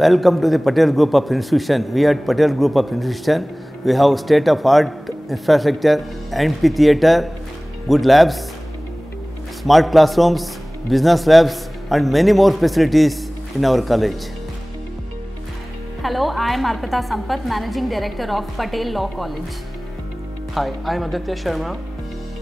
Welcome to the Patel Group of Institution. We at Patel Group of Institution, we have state-of-art infrastructure, amphitheater, good labs, smart classrooms, business labs, and many more facilities in our college. Hello, I am Arpita Sampath, Managing Director of Patel Law College. Hi, I am Aditya Sharma.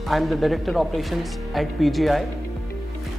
I am the Director of Operations at PGI.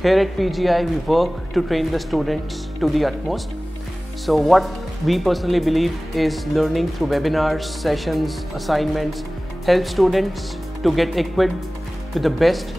Here at PGI, we work to train the students to the utmost. So, what we personally believe is learning through webinars, sessions, assignments help students to get equipped with the best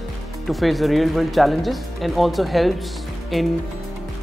to face the real world challenges and also helps in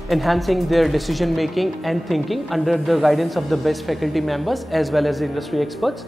enhancing their decision making and thinking under the guidance of the best faculty members as well as industry experts.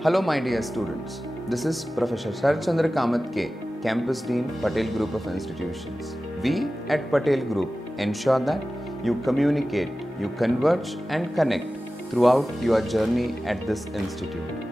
Hello, my dear students. This is Professor Sarchandra Kamath K, Campus Dean, Patel Group of Institutions. We at Patel Group ensure that you communicate, you converge, and connect throughout your journey at this institute.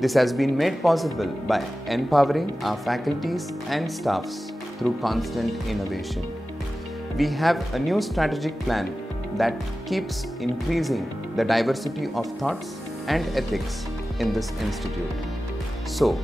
This has been made possible by empowering our faculties and staffs through constant innovation. We have a new strategic plan that keeps increasing the diversity of thoughts and ethics in this institute. So,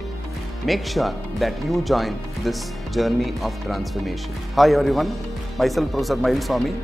make sure that you join this journey of transformation. Hi everyone, myself Professor Mail Swami,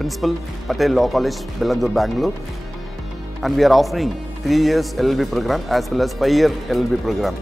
Principal Patel Law College, Bellandur, Bangalore, and we are offering 3 years LLB program as well as 5 year LLB program.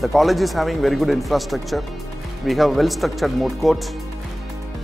The college is having very good infrastructure. We have well structured moot court,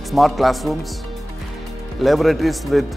smart classrooms, laboratories with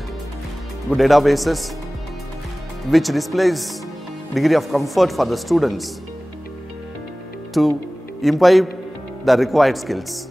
good databases, which displays degree of comfort for the students to imbibe the required skills.